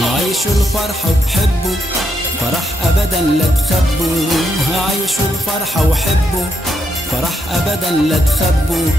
الفرحة وحبوا فرح أبدا لا تخبوا عيشوا الفرحة وحبوا فرح أبدا لا تخبوا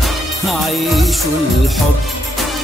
عيشوا الحب.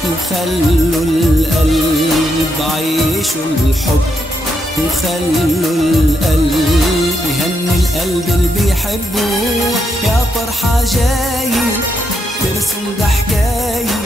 وخلوا القلب. عيشوا الحب. وخلوا القلب. يهني القلب اللي بيحبه. يا فرحة جاي. ترسم ده حكاية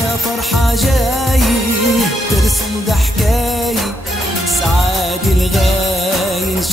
يا فرحة جاي.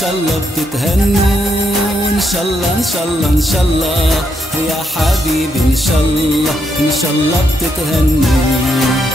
شاء الله بتتهنوا إن شاء الله إن شاء الله إن شاء الله. يا حبيبي إن شاء الله إن شاء الله بتتهنوا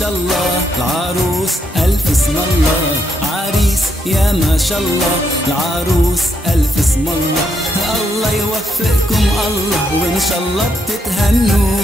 شاء الله العروس ألف اسم الله. عريس يا ما شاء الله. العروس ألف اسم الله. الله يوفقكم الله وإن شاء الله بتتهنوا.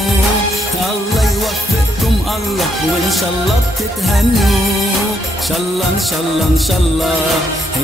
الله يوفقكم الله وإن شاء الله بتتهنوا. إن شاء الله إن شاء الله إن شاء الله.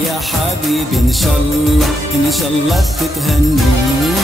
يا حبيبي إن شاء الله إن شاء الله بتتهنوا.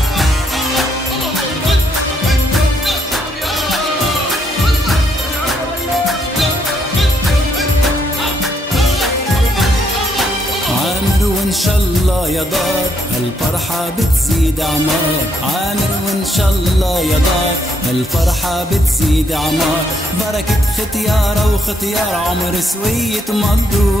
يا دار هالفرحة بتزيد عمار عامر وإن شاء الله يا دار هالفرحة بتزيد عمار بركة ختيارة وختيار عمر سوية مضو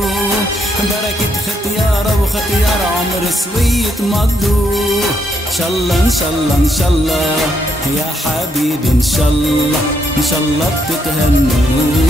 بركة ختيارة وختيار عمر سوية مضو إن شاء الله إن شاء الله إن شاء الله. يا حبيبي إن شاء الله إن شاء الله بتتهنوا.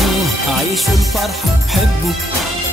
عيشوا الفرحة حبوا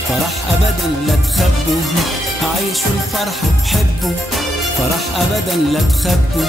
فرح ابدا لا تخبوا عيشوا الفرحة وحبوا فرح ابدا لا تخبوا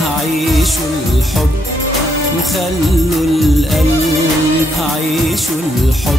عيشوا الحب. وخلوا القلب. عيشوا الحب.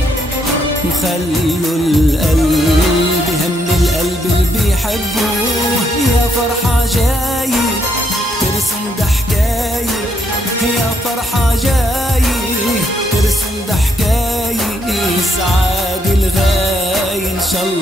وخلوا القلب. يهني القلب اللي بيحبوه. يا فرحة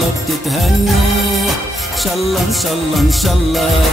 الله بتتهنوا إن شاء الله إن شاء الله إن شاء الله.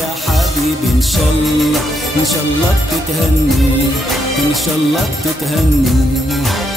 يا حبيبي إن شاء الله. إن شاء الله بتتهنوا إن شاء الله بتتهنوا